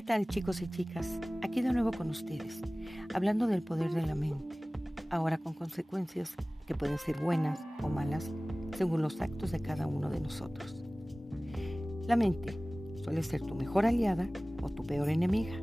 ¿Qué tal chicos y chicas? Aquí de nuevo con ustedes, hablando del poder de la mente, ahora con consecuencias que pueden ser buenas o malas según los actos de cada uno de nosotros. La mente suele ser tu mejor aliada o tu peor enemiga.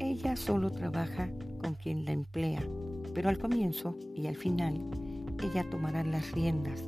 Ella solo trabaja con quien la emplea, pero al comienzo y al final ella tomará las riendas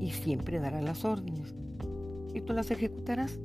y siempre dará las órdenes y tú las ejecutarás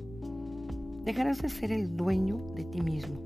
dejarás de ser el dueño de ti mismo,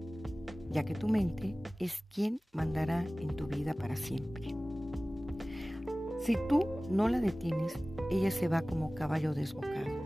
ya que tu mente es quien mandará en tu vida para siempre. Si tú no la detienes, ella se va como caballo desbocado.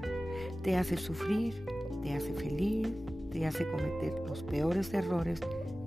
Te hace sufrir, te hace feliz, te hace cometer los peores errores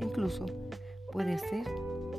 incluso puede ser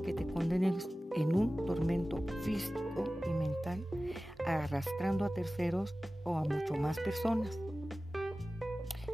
que te condenes en un tormento físico y mental arrastrando a terceros o a mucho más personas.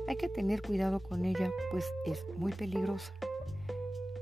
Hay que tener cuidado con ella, pues es muy peligrosa.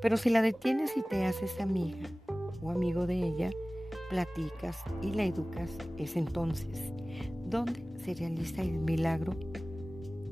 Pero si la detienes y te haces amiga o amigo de ella, platicas y la educas, es entonces donde se realiza el milagro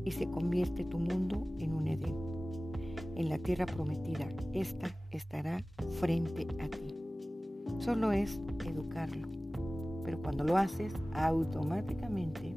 y se convierte tu mundo en un Edén. En la tierra prometida, esta estará frente a ti. Solo es educarlo. Pero cuando lo haces, automáticamente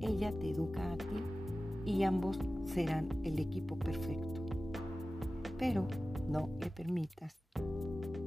ella te educa a ti y ambos serán el equipo perfecto. Pero no le permitas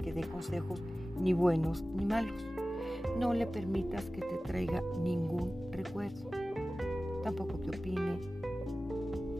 que dé consejos ni buenos ni malos. No le permitas que te traiga ningún recuerdo. Tampoco que opine.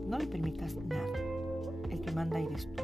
No le permitas nada. El que manda eres tú.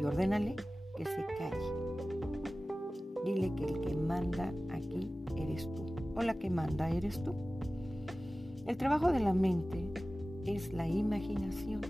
Y ordénale que se calle. Dile que el que manda aquí eres tú. O la que manda eres tú. El trabajo de la mente es la imaginación.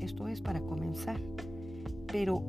Esto es para comenzar. Pero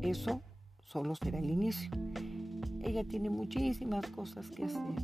eso solo será el inicio. Ella tiene muchísimas cosas que hacer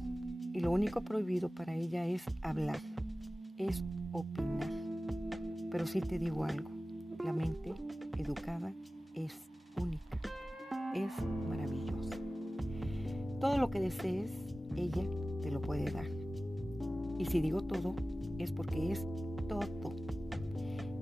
y lo único prohibido para ella es hablar, es opinar. Pero sí te digo algo, la mente educada es única, es maravillosa. Todo lo que desees, ella te lo puede dar. Y si digo todo, es porque es todo.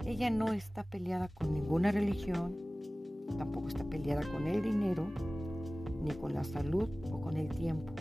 Ella no está peleada con ninguna religión, tampoco está peleada con el dinero, ni con la salud o con el tiempo.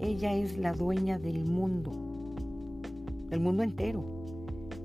Ella es la dueña del mundo, del mundo entero.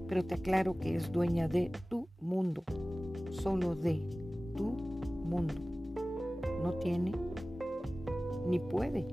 Pero te aclaro que es dueña de tu mundo, solo de tu mundo. No tiene ni puede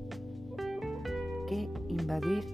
que invadir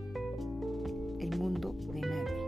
el mundo de nadie.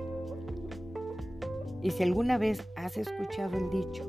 Y si alguna vez has escuchado el dicho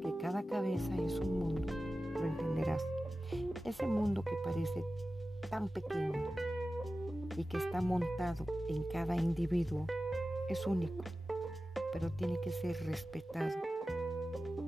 que cada cabeza es un mundo, lo entenderás. Ese mundo que parece tan pequeño y que está montado en cada individuo es único, pero tiene que ser respetado.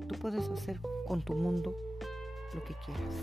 Tú puedes hacer con tu mundo lo que quieras.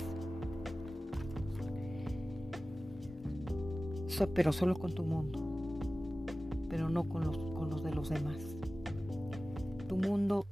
pero solo con tu mundo, pero no con los, con los de los demás. Tu mundo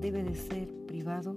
debe de ser privado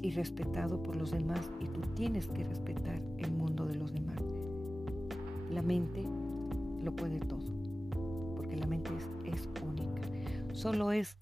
y respetado por los demás y tú tienes que respetar el mundo de los demás. La mente lo puede todo, porque la mente es, única. Solo es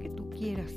que tú quieras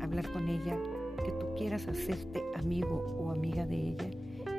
hablar con ella, que tú quieras hacerte amigo o amiga de ella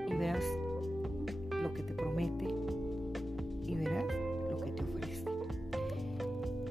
y verás lo que te promete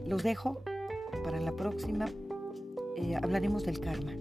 los dejo para la próxima. Eh, hablaremos del karma.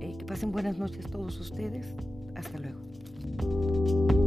Eh, que pasen buenas noches todos ustedes. Hasta luego.